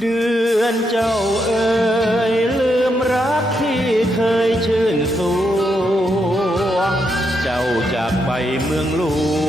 เดือนเจ้าเอ่ยลืมรักที่เคยชื่นสวงเจ้าจากไปเมืองหล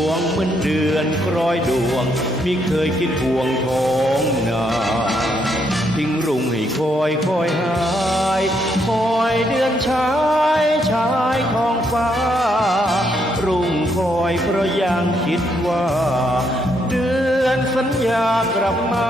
วงเหมือนเดือนคล้อยดวงมิเคยคิดห่วงท้องนาทิ้งรุ่งให้คอยคอยหายคอยเดือนชายชายของฟ้า รุ่งคอยเพราะยังคิดว่า เดือนสัญญากลับมา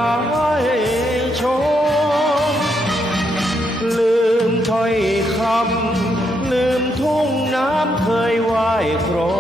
น้ำเคยไหว้ครอ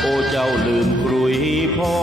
โอ้เจ้าลืมกรุยพ่อ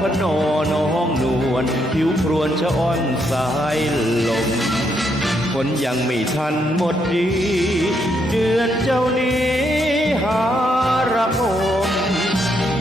พระนอน้องนวลผิวพรวนชะอ่อนสายลมฝนยังไม่ทันหมดดี เดือนเจ้านี้หาระงม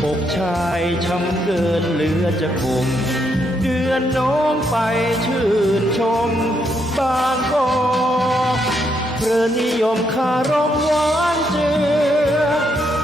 อกชายช้ำเกินเหลือจะคมเดือนน้องไปชื่นชมบางกอก เพลินนิยมคารมหวานเจือ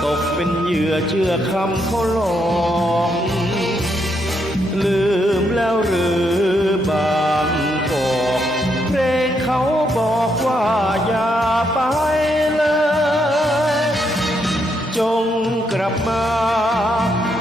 ตกเป็นเหยื่อเชื่อคำเขาหลอกลืมแล้วหรือบางกอกเพลงเขาบอกว่าอย่าไปเลย จงกลับมา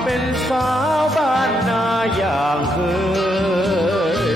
เป็นสาวบ้านนาอย่างเคย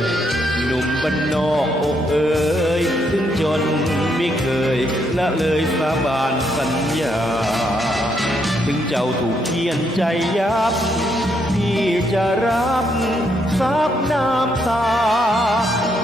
หนุ่มบ้านนอกอกเอ่ยถึงจน ไม่เคยละเลยสาบานสัญญา ถึงเจ้าถูกเคียนใจยับ พี่จะรับซับน้ำตา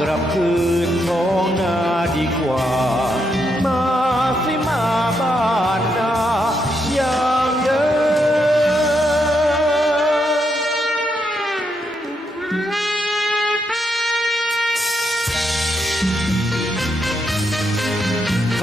กลับคืนท้องนาดีกว่า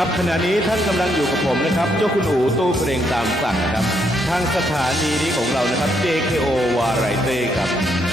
ครับขณะนี้ท่านกำลังอยู่กับผมนะครับ เจ้าคุณอูตู้เพลงตามสั่งนะครับ ทางสถานีนี้ของเรานะครับ JKO วาไรเต้ครับ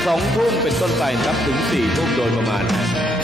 สองทุ่มเป็นต้นไปครับถึงสี่ทุ่มโดยประมาณนะ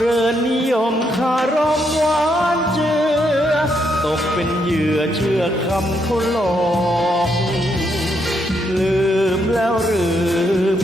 เรือนนิยมคารมหวานเจือ ตกเป็นเหยื่อเชื่อคำเขาหลอกลืมแล้วหรือ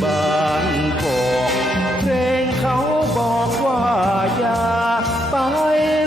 บางกอกเพลงเขาบอกว่าอย่าไป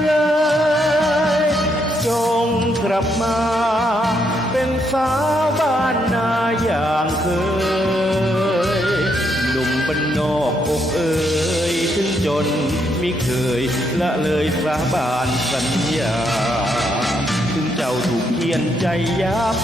เลย จงกลับมา เป็นสาวบ้านนาอย่างเคย หนุ่มบ้านนอกอกเอ่ย ถึงจนมิเคยละเลยสาบานสัญญา ถึงเจ้าถูกเขียนใจยับ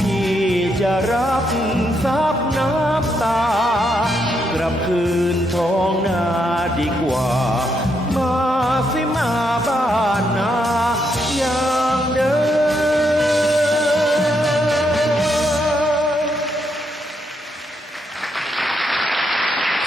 พี่จะรับซับน้ำตากลับคืนท้องนาดีกว่ามา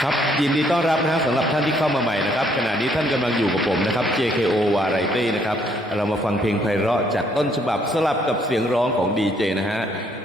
ครับยินดีต้อนรับนะฮะสำหรับท่านที่เข้ามาใหม่นะครับขณะนี้ท่านกำลังอยู่กับผมนะครับ JKO Variety นะครับเรามาฟังเพลงไพเราะจากต้นฉบับสลับกับเสียงร้องของดีเจนะฮะ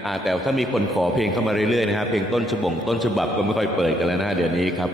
อ่าแต่ถ้ามีคนขอเพลงเข้ามาเรื่อยๆนะฮะเพลงต้นฉบงต้นฉบับก็ไม่ค่อยเปิดกันแล้วนะฮะเดี๋ยวนี้ครับ